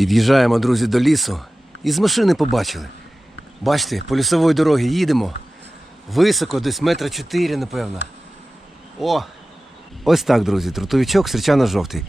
Під'їжджаємо, друзі, до лісу і з машини побачили. Бачите, по лісової дороги їдемо. Високо, десь метра чотири, напевно. О! Ось так, друзі, трутовичок срічано-жовтий.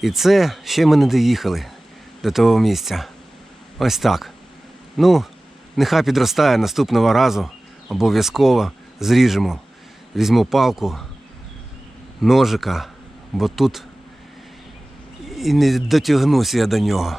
І це ще ми не доїхали до того місця. Ось так. Ну, нехай підростає наступного разу. Обов'язково зріжемо. Візьму палку, ножика, бо тут і не дотягнуся я до нього.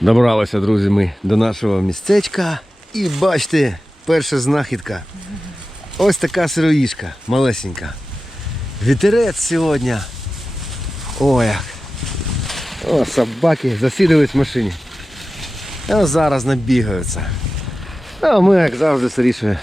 Добралися, друзі, ми до нашого містечка. І бачите, перша знахідка. Ось така сироїшка, малесенька. Вітерець сьогодні. О, як. О, собаки засідались в машині. А зараз набігаються. А ми, як завжди, сиріше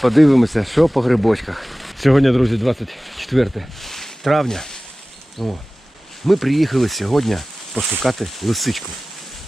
подивимося, що по грибочках. Сьогодні, друзі, 24 травня. О, ми приїхали сьогодні пошукати лисичку.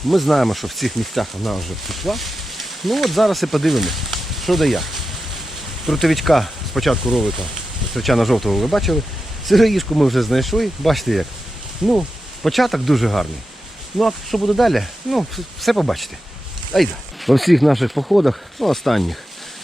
Ми знаємо, що в цих місцях вона вже пішла. Ну от зараз і подивимось, що да як. Трутовичка спочатку ролика звичайно жовтого ви бачили. Сироїшку ми вже знайшли, бачите як. Ну, початок дуже гарний. Ну а що буде далі? Ну, все побачите. Айда. По всіх наших походах, ну останніх,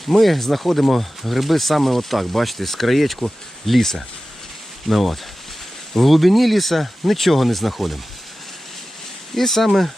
ми знаходимо гриби саме отак, бачите, з краєчку ліса. Ну, от. В глибині ліса нічого не знаходимо. І саме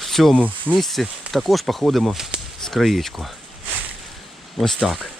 в цьому місці також походимо з краєчку. Ось так.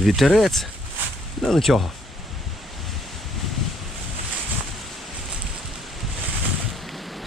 Вітерець. Ну нічого.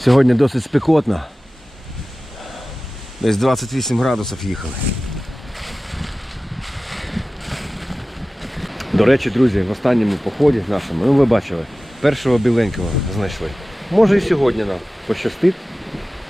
Сьогодні досить спекотно. Десь 28 градусів їхали. До речі, друзі, в останньому поході нашому, ну ви бачили, першого біленького знайшли. Може і сьогодні нам пощастить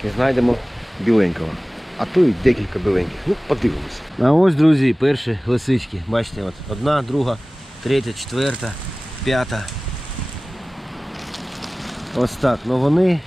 і знайдемо біленького. А то і декілька біленьких. Ну, подивимося. А ось, друзі, перші лисички. Бачите, от одна, друга, третя, четверта, п'ята. Ось так. Ну вони.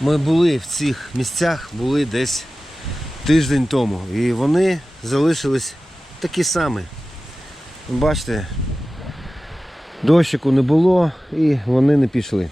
Ми були в цих місцях, були десь тиждень тому. І вони залишились такі самі. Бачите, дощику не було і вони не пішли.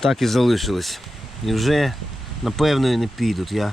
Так і залишились. І вже напевно і не підуть. Я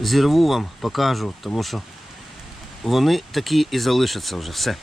зірву вам, покажу, тому що вони такі і залишаться вже. Все.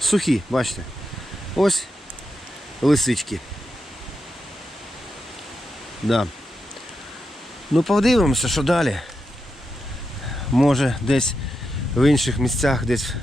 Сухі, бачите. Ось лисички. Да. Ну подивимося, що далі. Може десь в інших місцях, десь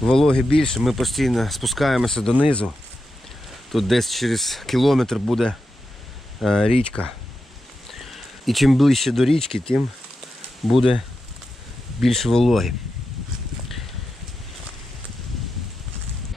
вологи більше, ми постійно спускаємося донизу. Тут десь через кілометр буде е, річка. І чим ближче до річки, тим буде більше вологи.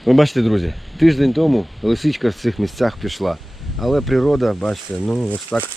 Ви бачите, друзі, тиждень тому лисичка в цих місцях пішла. Але природа, бачите, ну ось так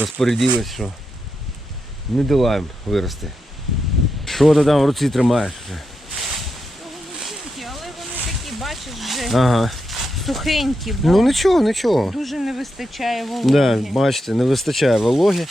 розпорядилась, що не дала вирости. Що ти там в руці тримаєш? Голубінки, але вони такі, бачиш, вже Ага. сухенькі, бо Ну нічого, нічого. дуже не вистачає вологи. Да, бачите, не вистачає вологи.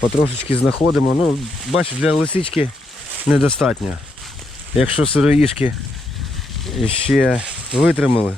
Потрошечки знаходимо. Ну, бачу, для лисички недостатньо. Якщо сироїшки ще витримали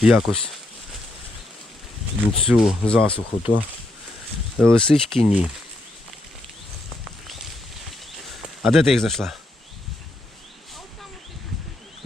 якось цю засуху, то лисички ні. А де ти їх знайшла?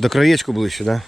До краєчку ближче? Да?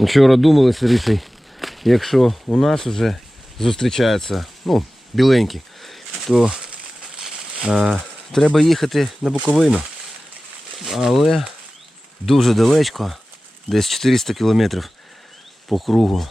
Вчора думали з Рисей, якщо у нас вже зустрічаються ну, біленькі, то а, треба їхати на Буковину. Але дуже далечко, десь 400 кілометрів по кругу.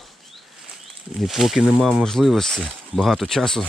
І поки нема можливості, багато часу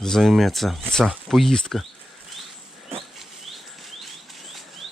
займеться ця поїздка.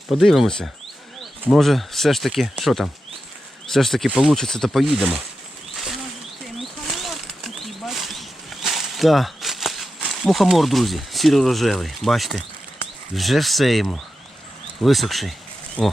Подивимося. Може все ж таки, що там? Все ж таки вийде, то поїдемо. Та мухомор, друзі, сіро-рожевий, бачите, вже все йому. Висохший. О.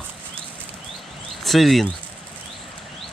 Це він.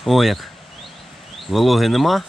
О як. Вологи нема.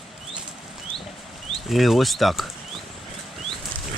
І ось так.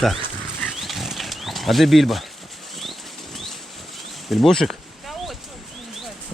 Так. А де більба? Більбошик?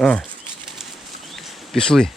А. Пішли.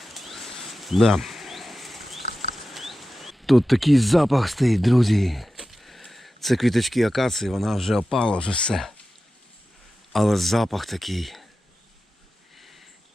Да. Тут такий запах стоїть, друзі. Це квіточки акації, вона вже опала, вже все. Але запах такий.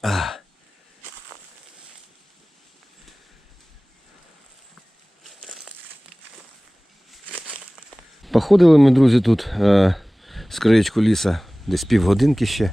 А. Походили ми, друзі, тут е, з краєчку ліса десь півгодинки ще.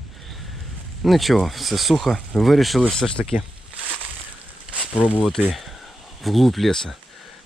Нічого, все сухо. Вирішили все ж таки спробувати вглуб ліса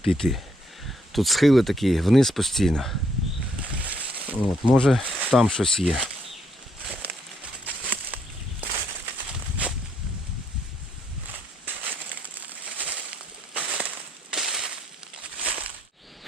піти. Тут схили такі вниз постійно. От, може там щось є.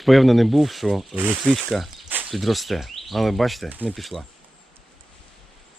Впевнений був, що лисичка підросте. Але бачите, не пішла.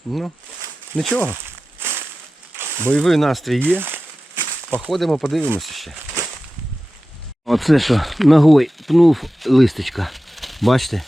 Ну, нічого. Бойовий настрій є. Походимо, подивимося ще. Оце що, ногой пнув листочка. Бачите?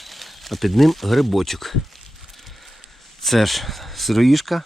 А під ним грибочок. Це ж сироїшка.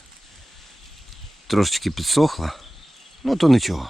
Трошечки підсохла. Ну то нічого.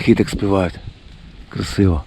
Птахи так співають. Красиво.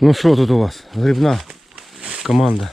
Ну що тут у вас? Грибна команда.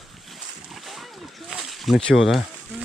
Нічого, так? Да?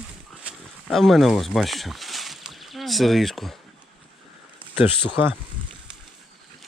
А в мене ось, бачите. Сиришку. Теж суха.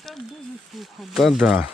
Та дуже сухо. Та да.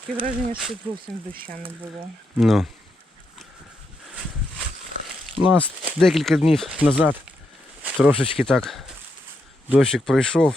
Таке враження, що зовсім доща не було. Ну. У нас декілька днів назад трошечки так дощик пройшов,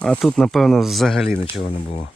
а тут, напевно, взагалі нічого не було.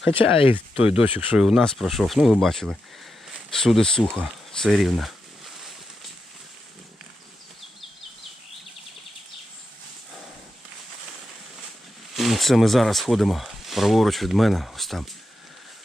Хоча і той дощик, що і у нас пройшов, ну ви бачили, всюди сухо, все рівно. Ну, Це ми зараз ходимо праворуч від мене, ось там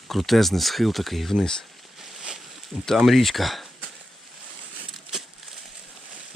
крутезний схил такий вниз. Там річка.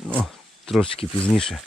Ну, трошечки пізніше.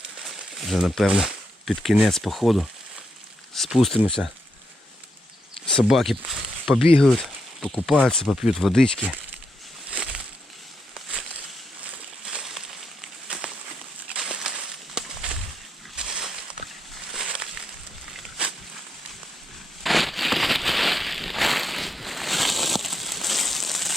Вже напевно під кінець походу. Спустимося. Собаки побігають, покупаються, поп'ють водички.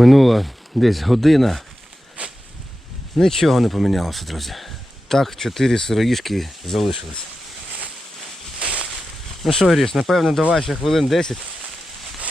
Минула десь година. Нічого не помінялося, друзі. Так, чотири сироїшки залишилися. Ну що, Гріш, напевно, давай ще хвилин 10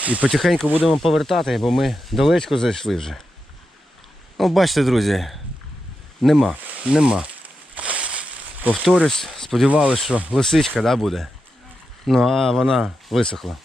і потихеньку будемо повертати, бо ми далечко зайшли вже. Ну, бачите, друзі, нема, нема. Повторюсь, сподівалися, що лисичка да, буде. Ну, а вона висохла.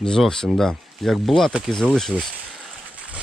Зовсім, так. Да. Як була, так і залишилась.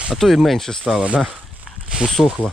А то і менше стало, да? Усохла.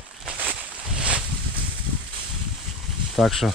Так що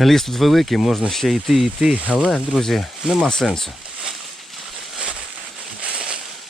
ліс тут великий, можна ще йти йти, але, друзі, нема сенсу.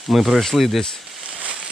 Ми пройшли десь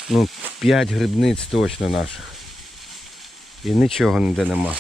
ну, 5 грибниць точно наших. І нічого ніде нема.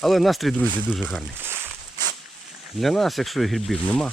Але настрій, друзі, дуже гарний. Для нас, якщо і грибів нема,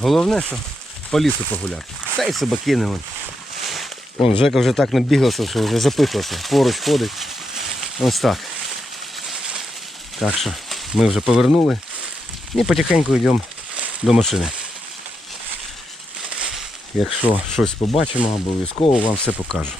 головне, що по лісу погуляти. Та й собаки не вон. Вон, Жека вже так набігався, що вже запихався. Поруч ходить. Ось так. Так що ми вже повернули і потихеньку йдемо до машини. Якщо щось побачимо, обов'язково вам все покажу.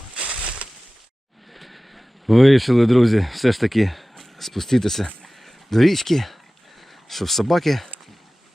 Вирішили, друзі, все ж таки спуститися до річки, щоб собаки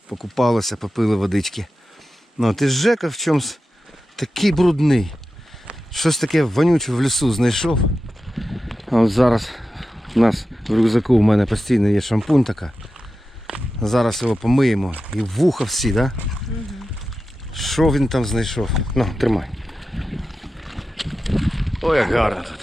покупалися, попили водички. Ну, ти ж Жека в чомусь такий брудний. Щось таке вонюче в лісу знайшов. А от зараз у нас в рюкзаку у мене постійно є шампунь така. Зараз його помиємо. І вуха всі, так? Да? Що він там знайшов? Ну, тримай. Ой, як гарно тут.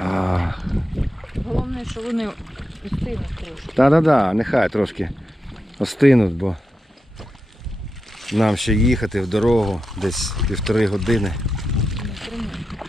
А, Головне, що вони трошки. Та-да-да, нехай трошки остинуть, бо нам ще їхати в дорогу десь півтори години.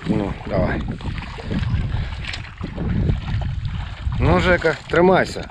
Ну, давай. Ну, Жека, тримайся.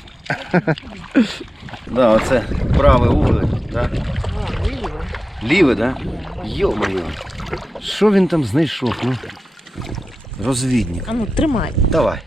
Да, оце правий угол, да? А. Ліве, да? Йо-моє. Що він там знайшов? Ну? Розвідник. А ну тримай. Давай.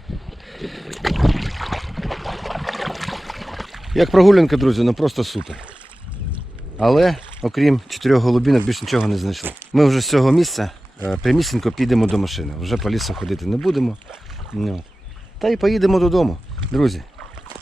Як прогулянка, друзі, ну просто супер. Але, окрім чотирьох голубінок, більше нічого не знайшли. Ми вже з цього місця е, прямісінько підемо до машини. Вже по лісу ходити не будемо. Ну, Та й поїдемо додому. Друзі,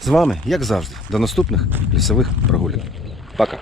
з вами, як завжди, до наступних лісових прогулянок. Пока.